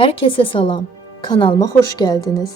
Herkese salam. Kanalıma xoş gəldiniz.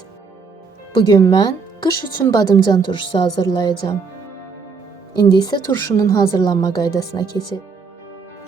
Bu gün mən qış üçün badımcan turşusu hazırlayacağam. İndi isə turşunun hazırlanma qaydasına keçək.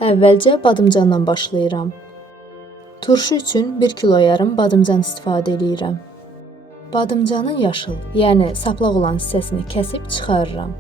Əvvəlcə badımcandan başlayıram. Turşu üçün 1 kilo yarım badımcan istifadə edirəm. Badımcanın yaşıl, yəni saplaq olan hissəsini kəsib çıxarıram.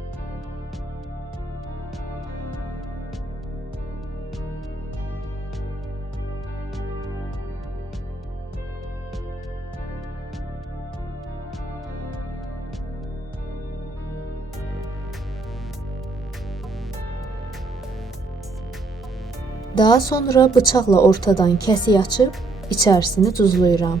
Daha sonra bıçaqla ortadan kəsik açıb içərisini duzlayıram.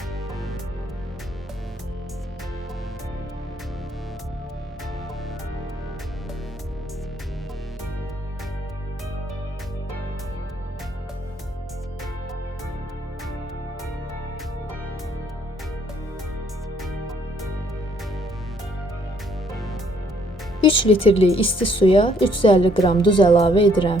3 litrlik isti suya 350 qram duz əlavə edirəm.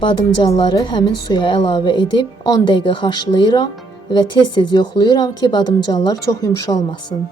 Badımcanları həmin suya əlavə edib 10 dəqiqə haşlayıram və tez-tez yoxlayıram ki, badımcanlar çox yumşalmasın.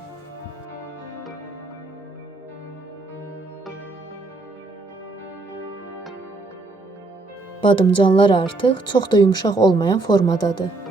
Badımcanlar artıq çox da yumşaq olmayan formadadır.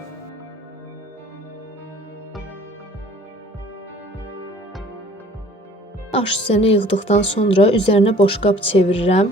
Aş süzəni yığdıqdan sonra üzərinə boşqab çevirirəm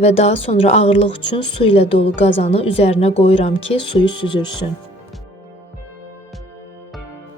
və daha sonra ağırlıq üçün su ilə dolu qazanı üzərinə qoyuram ki, suyu süzülsün.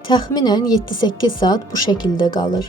Təxminən 7-8 saat bu şəkildə qalır.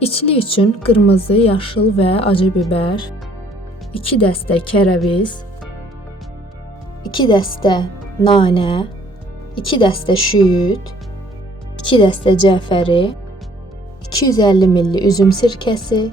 İçli üçün qırmızı, yaşıl və acı bibər, 2 dəstə kərəviz, 2 dəstə nanə, 2 dəstə şüyüd, 2 dəstə cəfəri, 250 ml üzüm sirkəsi,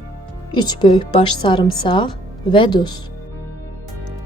3 böyük baş sarımsaq və duz.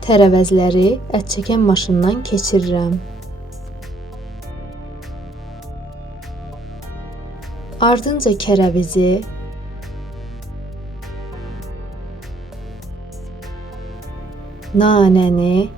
Tərəvəzləri ət çəkən maşından keçirirəm. Ardınca kərəvizi, nanəni,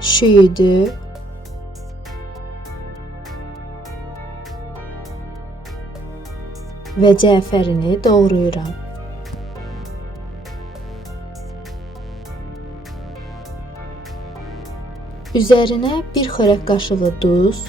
şüyüdü, və cəfərini doğrayıram. Üzərinə 1 xörək qaşığı duz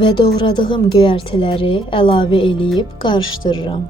və doğradığım göyərtiləri əlavə eləyib qarışdırıram.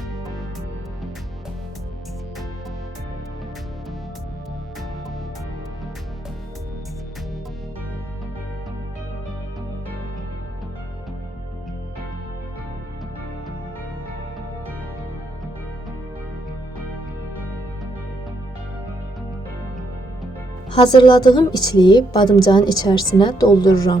Hazırladığım içliyi badımcanın içərisinə doldururam.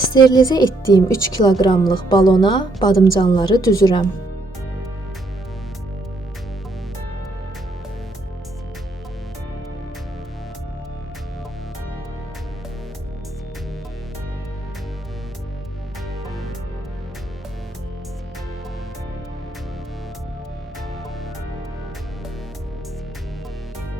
Sterilizə etdiyim 3 kiloqramlıq balona badımcanları düzürəm.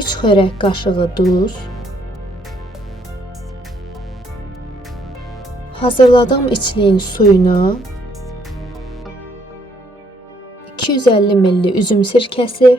3 xörək qaşığı duz, hazırladığım içliyin suyunu, 250 ml üzüm sirkəsi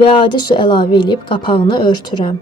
və adi su əlavə edib qapağını örtürəm.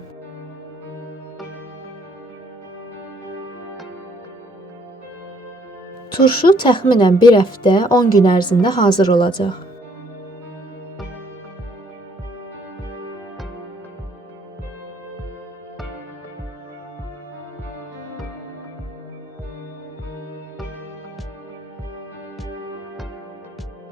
Turşu təxminən 1 həftə 10 gün ərzində hazır olacaq.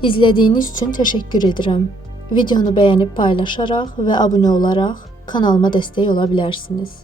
İzlədiyiniz üçün təşəkkür edirəm. Videonu bəyənib paylaşaraq və abunə olaraq kanalıma dəstək ola bilərsiniz.